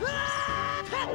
Ah!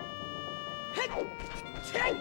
Hey!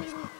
감사합니다. 아,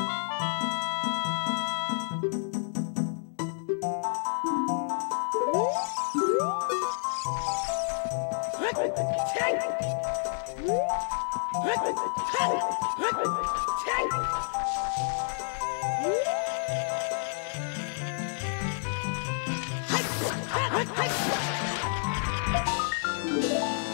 Hey!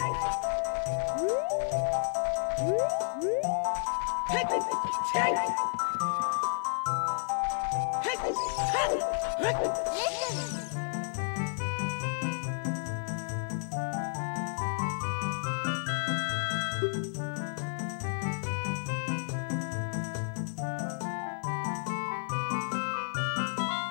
Hey!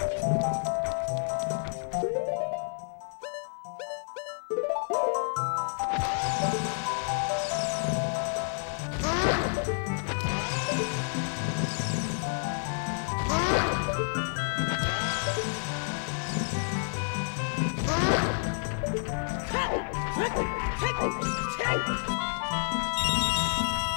What?